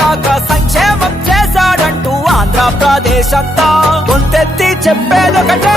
దాకా సంక్షేమం చేశాడంటూ ఆంధ్రప్రదేశ్ అంతా గొంతెత్తి చెప్పేదొకటే.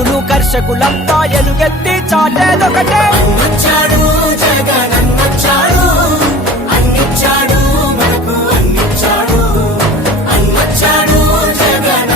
రైతులు కర్షకులంతా ఎలుగెత్తి చాటేదొకటే. వచ్చాడు జగన్ వచ్చాడు.